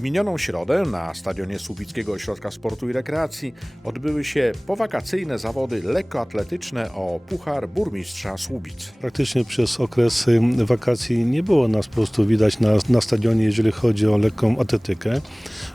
minioną środę na stadionie Słubickiego Ośrodka Sportu i Rekreacji odbyły się powakacyjne zawody lekkoatletyczne o Puchar Burmistrza Słubic. Praktycznie przez okres wakacji nie było nas po prostu widać na, na stadionie, jeżeli chodzi o lekką atletykę,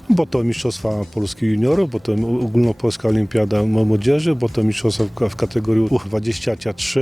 bo to Mistrzostwa Polski Juniorów, bo to Ogólnopolska Olimpiada Młodzieży, bo to Mistrzostwa w, w kategorii U23,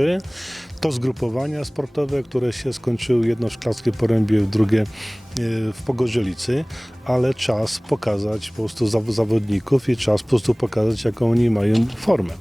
to zgrupowania sportowe, które się skończyły, jedno w Szklarskiej Porębie, drugie y, w Pogorzylicy, ale czas pokazać po prostu zaw- zawodników i czas po prostu pokazać, jaką oni mają formę.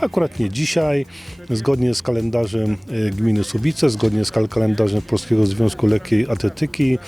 Akurat nie dzisiaj, zgodnie z kalendarzem y, gminy Subice, zgodnie z kal- kalendarzem Polskiego Związku Lekkiej Atletyki,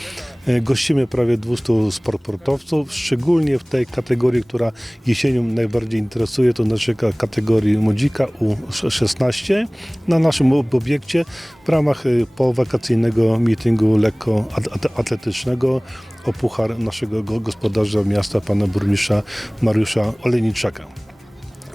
y, gościmy prawie 200 sportowców, szczególnie w tej kategorii, która jesienią najbardziej interesuje, to znaczy ka- kategorii młodzika U16 na naszym ob- obiekcie w ramach y, powakacyjnego meetingu lekkoatletycznego o puchar naszego go- gospodarza miasta, pana burmistrza Mariusza Olejniczaka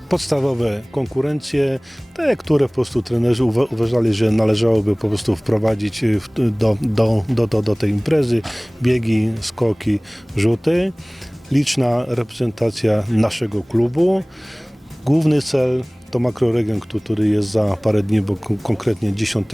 podstawowe konkurencje, te, które po prostu trenerzy uwa- uważali, że należałoby po prostu wprowadzić y, do, do, do, do, do tej imprezy, biegi, skoki, rzuty. Liczna reprezentacja naszego klubu. Główny cel to makroregion, który jest za parę dni, bo kon- konkretnie 10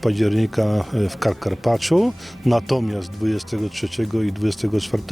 października w Karkarpaczu, natomiast 23 i 24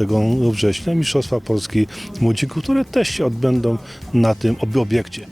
września Mistrzostwa Polski Młodzików, które też się odbędą na tym ob- obiekcie.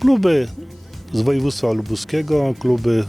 Kluby z województwa lubuskiego, kluby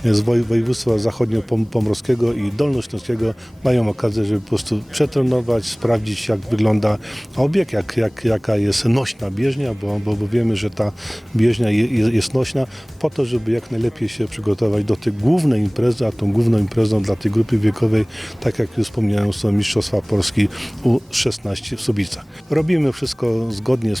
z woj- województwa zachodnio-pomorskiego i dolnośląskiego mają okazję, żeby po prostu przetrenować, sprawdzić jak wygląda obieg, jak, jak, jaka jest nośna bieżnia, bo, bo, bo wiemy, że ta bieżnia je, je- jest nośna po to, żeby jak najlepiej się przygotować do tej głównej imprezy, a tą główną imprezą dla tej grupy wiekowej, tak jak już wspomniałem, są Mistrzostwa Polski U16 w Subicach. Robimy wszystko zgodnie z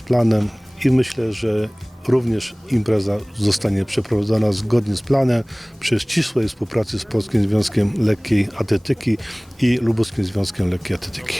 planem i myślę, że również impreza zostanie przeprowadzona zgodnie z planem przy ścisłej współpracy z Polskim Związkiem Lekkiej Atletyki i Lubuskim Związkiem Lekkiej Atletyki.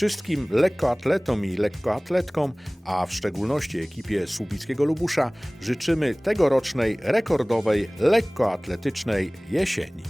Wszystkim lekkoatletom i lekkoatletkom, a w szczególności ekipie Słubickiego Lubusza życzymy tegorocznej rekordowej lekkoatletycznej jesieni.